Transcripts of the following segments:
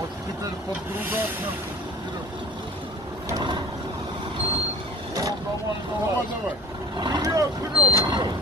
Вот теперь подгружать нам. Вперед. О, давай, давай. Давай, давай. Вперед, вперед, вперед.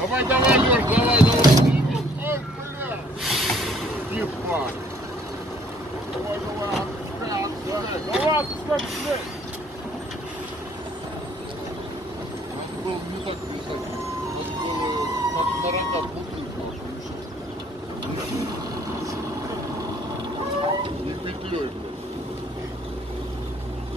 Давай, давай, Леш, давай, давай. Ой, бля. Тихо. Давай, давай, отпускай, отпускай. Давай, отпускай, отпускай.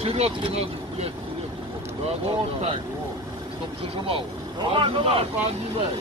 Посередке надо, блядь, середку. Да, да, вот да. так, вот. Чтоб зажимал. Давай, Отгибай, давай. поотгибай.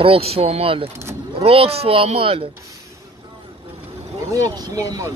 Рог сломали. Рог сломали. Рог сломали.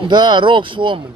Да, рог сломан.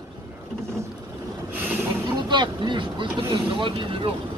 Под грудак, Миш, быстрее заводи веревку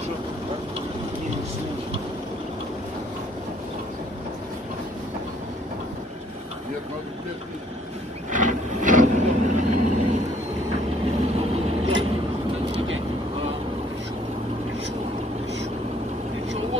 же. Нет, надо, блядь,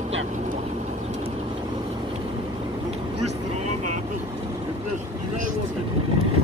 вот так. Быстро надо, а ты Ты же не дай вот это.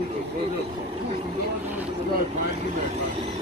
Вот, вот